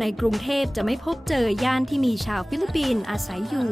ในกรุงเทพจะไม่พบเจอย่านที่มีชาวฟิลิปปินส์อาศัยอยู่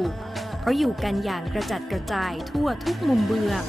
เพราะอยู่กันอย่างกระจัดกระจายทั่วทุกมุมเมือง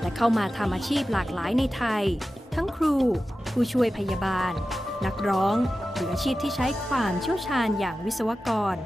และเข้ามาทำอาชีพหลากหลายในไทย ทั้งครู ผู้ช่วยพยาบาล นักร้องหรืออาชีพที่ใช้ความเชี่ยวชาญอย่างวิศวกร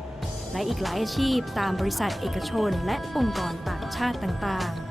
และอีกหลายอาชีพตามบริษัทเอกชนและองค์กรต่างชาติต่างๆ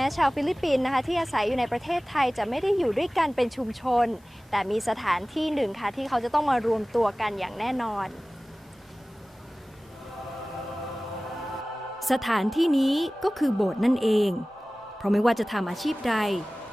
ม้ชาวฟิลิปปินส์นะคะที่อาศัยอยู่ในประเทศไทยจะไม่ได้อยู่ด้วยกันเป็นชุมชน แต่มีสถานที่หนึ่งค่ะที่เขาจะต้องมารวมตัวกันอย่างแน่นอน สถานที่นี้ก็คือโบสถ์นั่นเอง เพราะไม่ว่าจะทำอาชีพใด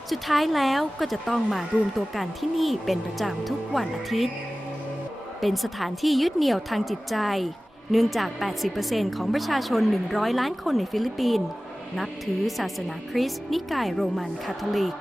สุดท้ายแล้วก็จะต้องมารวมตัวกันที่นี่เป็นประจำทุกวันอาทิตย์ เป็นสถานที่ยึดเหนี่ยวทางจิตใจ เนื่องจาก 80%ของประชาชน 100 ล้านคนในฟิลิปปินส์ นับถือศาสนาคริสต์นิกายโรมันคาทอลิก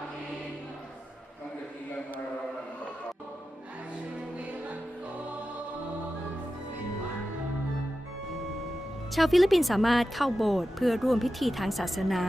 ชาวฟิลิปปินส์สามารถเข้าโบสถ์เพื่อร่วมพิธีทางศาสนา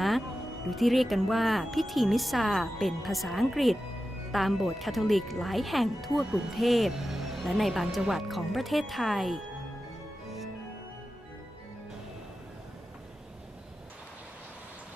หรือที่เรียกกันว่าพิธีมิสซาเป็นภาษาอังกฤษ ตามโบสถ์คาทอลิกหลายแห่งทั่วกรุงเทพ และในบางจังหวัดของประเทศไทย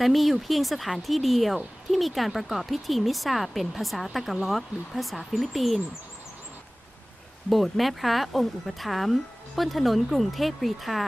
แต่มีอยู่เพียงสถานที่เดียวที่มีการประกอบพิธีมิสซาเป็นภาษาตะกะล็อกหรือภาษาฟิลิปปินส์โบสถ์แม่พระองค์อุปถัมภ์บนถนนกรุงเทพกรีฑา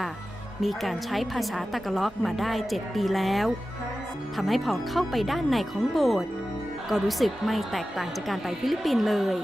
มีการใช้ภาษาตะกะล็อกมาได้ 7 ปีแล้วทำให้พอเข้าไปด้านในของโบสถ์ก็รู้สึกไม่แตกต่างจากการไปฟิลิปปินส์เลย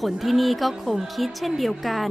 คนที่นี่ก็คงคิดเช่นเดียวกัน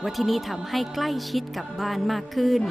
ว่าที่นี่ทำให้ใกล้ชิดกับบ้านมากขึ้น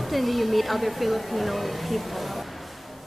often do you meet other Filipino people?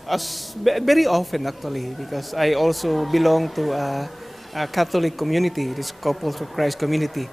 As very often actually, because I also belong to a, a Catholic community, this Couples for Christ community,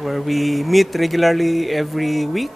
where we meet regularly every week,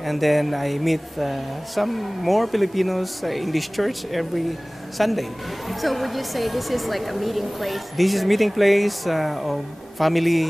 and then I meet uh, some more Filipinos uh, in this church every Sunday. So would you say this is like a meeting place? This is meeting place uh, of family,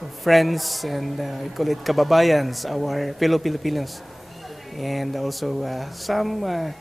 of friends, and uh, we call it kababayans, our fellow Filipinos, and also uh, some uh,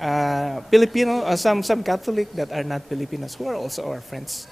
uh, Filipino, some some Catholic that are not Filipinos who are also our friends.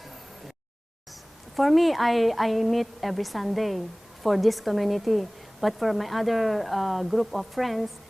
For me, I, I meet every Sunday for this community. But for my other group of friends,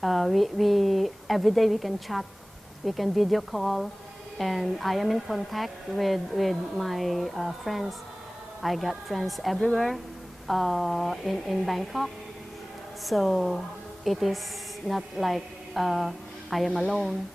we, we, every day we can chat, we can video call, and I am in contact with, with my uh, friends. I got friends everywhere uh, in, in Bangkok. So it is not like uh, I am alone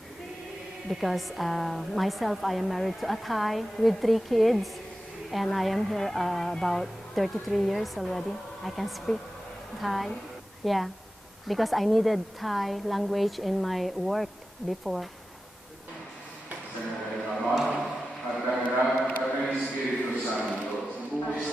because uh, myself, I am married to a Thai with three kids, and I am here uh, about 33 years already. I can speak Thai, yeah, because I needed Thai language in my work before.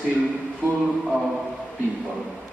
still full of people.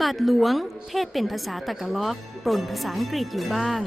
บาทหลวงเทศเป็นภาษาตะกะล็อกปรนภาษาอังกฤษอยู่บ้าง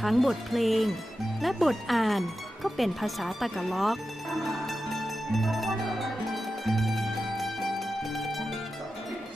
ทั้งบทเพลงและบทอ่านก็เป็นภาษาตะกะล็อก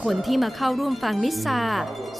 คนที่มาเข้าร่วมฟังมิสซา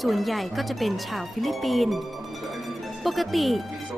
ส่วนใหญ่ก็จะเป็นชาวฟิลิปปินส์ปกติ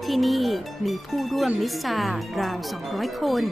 ที่นี่มีผู้ร่วมมิสซาราว 200 คน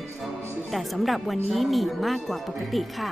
แต่สำหรับวันนี้มีมากกว่าปกติค่ะ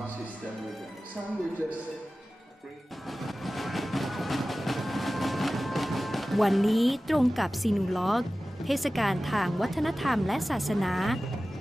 sound system with them. Some will just bring วันนี้ตรงกับซีนูล็อกเทศกาลทางวัฒนธรรมและศาสนา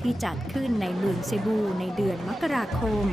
ที่จัดขึ้นในเมืองเซบูในเดือนมกราคม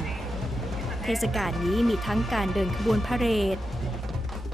เทศกาลนี้มีทั้งการเดินขบวนพาเหรด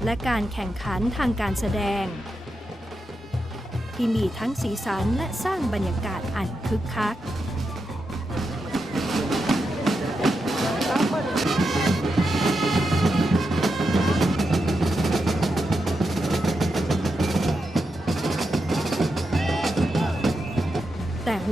และการแข่งขันทางการแสดง ที่มีทั้งสีสันและสร้างบรรยากาศอันคึกคัก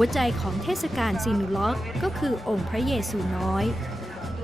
หัวใจของเทศกาลซินูล็อกก็คือองค์พระเยซูน้อย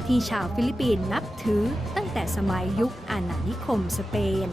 ที่ชาวฟิลิปปินส์นับถือตั้งแต่สมัยยุคอาณานิคมสเปน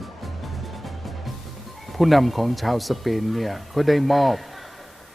ผู้นำของชาวสเปนเนี่ยก็ได้มอบ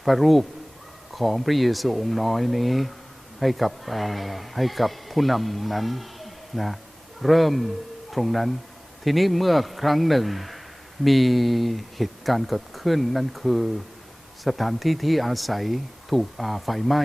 พระรูปของพระเยซูองค์น้อยนี้ให้กับให้กับผู้นำนั้นนะเริ่มตรงนั้น ทีนี้เมื่อครั้งหนึ่งมีเหตุการณ์เกิดขึ้นนั่นคือ สถานที่ที่อาศัยถูกไฟไหม้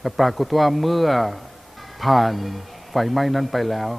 แต่ปรากฏว่าเมื่อผ่านไฟไหม้นั้นไปแล้ว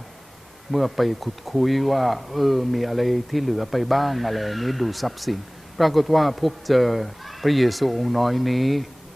เมื่อไปขุดคุยว่า เออมีอะไรที่เหลือไปบ้างอะไรนี้ดูทรัพย์สินปรากฏว่าพบเจอพระเยซูองค์น้อยนี้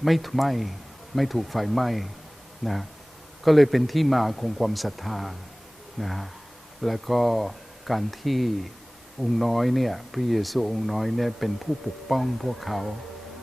ไม่ถูกไหม้ไม่ถูกไฟไหม้นะก็เลยเป็นที่มาของความศรัทธานะฮะแล้วก็การที่ องค์น้อยเนี่ยพระเยซูองค์น้อยเนี่ยเป็นผู้ปกป้องพวกเขา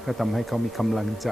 ก็ทำให้เขามีกำลังใจ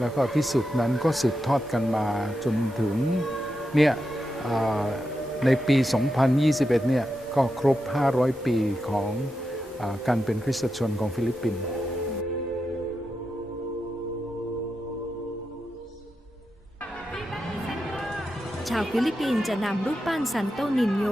แล้วก็ที่สุดนั้นก็สืบทอดกันมาจนถึงเนี่ยอ่าในปี 2021 เนี่ยก็ครบ 500 ปีของอการเป็นคริสตชนของฟิลิปปินส์ชาวฟิลิปปินส์จะนำรูปปั้นซันโตนินโย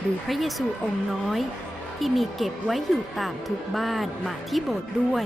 หรือพระเยซูองค์น้อย ที่มีเก็บไว้อยู่ตามทุกบ้านมาที่โบสถ์ด้วย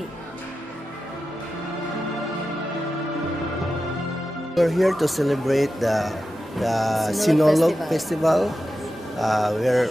We're here to celebrate the, the Sinolog Festival, uh, where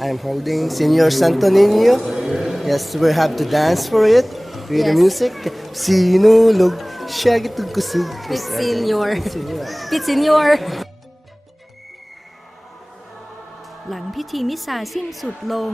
I'm holding Senor Santo Niño. Yes, we have to dance for it with the Yes. music. Sinulog, shagitug kusug. Pit Senior. Pit Senior. หลังพิธีมิสซาสิ้นสุดลง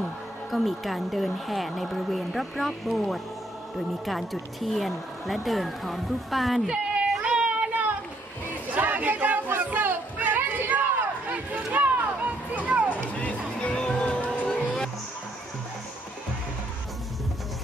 ก็มีการเดินแห่ในบริเวณรอบๆโบสถ์ โดยมีการจุดเทียนและเดินพร้อมรูปปั้น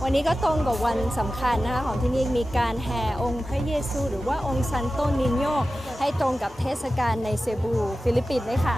วันนี้ก็ตรงกับวันสำคัญนะคะของที่นี่มีการแห่องค์พระเยซู หรือว่าองค์ซันโตนินโยให้ตรงกับเทศกาลในเซบู ฟิลิปปินส์เลยค่ะ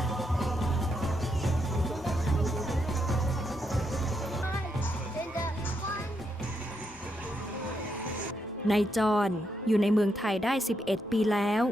นายจรอยู่ในเมืองไทยได้ 11 ปีแล้ว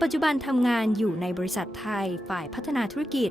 ปัจจุบันทำงานอยู่ในบริษัทไทยฝ่ายพัฒนาธุรกิจ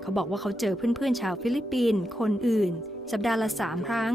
เขาบอกว่าเขาเจอเพื่อนๆชาวฟิลิปปินส์คนอื่น สัปดาห์ละ3ครั้ง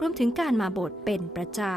รวมถึงการมาโบสถ์เป็นประจำ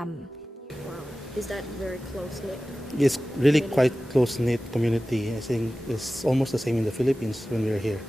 Is that very close knit? It's really quite close knit community. I think it's almost the same in the Philippines when we are here.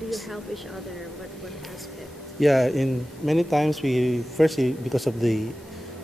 Do you help each other? What what aspect? Yeah, in many times we firstly because of the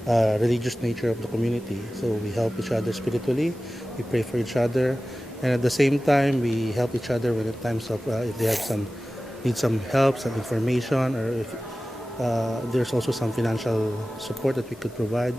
uh, religious nature of the community, so we help each other spiritually. We pray for each other, and at the same time we help each other when at times of uh, if they have some need some help, some information, or if uh, there's also some financial support that we could provide.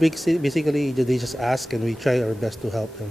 Basi- Basically, they just ask, and we try our best to help them.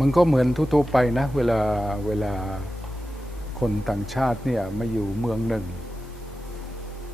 มันก็เหมือนทั่วๆไปนะ เวลาเวลาคนต่างชาติเนี่ยมาอยู่เมืองหนึ่ง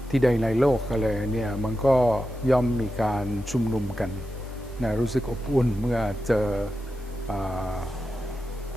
ที่ใดในโลกอะไรเนี่ยมันก็ย่อมมีการชุมนุมกันนะรู้สึกอบอุ่นเมื่อเจออ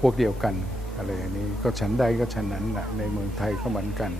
พวกเดียวกันอะไรอย่างนี้ก็ฉันใดก็ฉันนั้นนะในเมืองไทยก็เหมือนกัน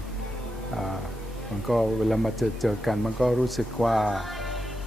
มันก็เวลามาเจอเจอกัน มันก็รู้สึกว่า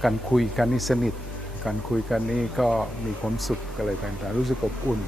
การคุยกันนี่สนิท การคุยกันนี่ก็มีความสุขอะไรต่างๆรู้สึกอบอุ่น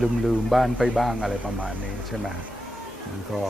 ลืมลืมบ้านไปบ้างอะไรประมาณนี้ใช่ไหมมันก็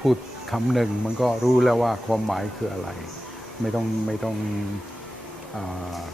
พูดคำหนึ่งมันก็รู้แล้วว่าความหมายคืออะไร ไม่ต้องไม่ต้องอ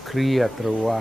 เครียดหรือว่า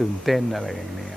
ตื่นเต้นอะไรอย่างนี้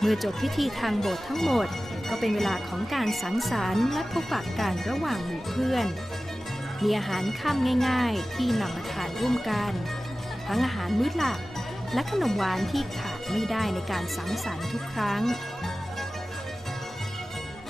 เมื่อจบพิธีทางโบสถ์ทั้งหมด ก็เป็นเวลาของการสังสรรค์และพบปะกันระหว่างหมู่เพื่อน มีอาหารค่ำง่าย ๆ ที่นำมาทานร่วมกัน ทั้งอาหารมื้อหลักและขนมหวานที่ขาดไม่ได้ในการสังสรรค์ทุกครั้ง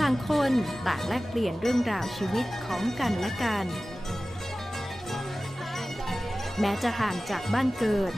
ต่างคนต่างแลกเปลี่ยนเรื่องราวชีวิตของกันและกัน แม้จะห่างจากบ้านเกิด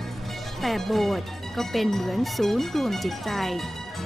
แต่โบสถ์ก็เป็นเหมือนศูนย์รวมจิตใจ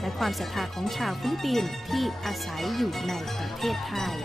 และความศรัทธาของชาวฟิลิปปินส์ที่อาศัยอยู่ในประเทศไทย